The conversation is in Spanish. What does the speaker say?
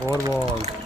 Four balls.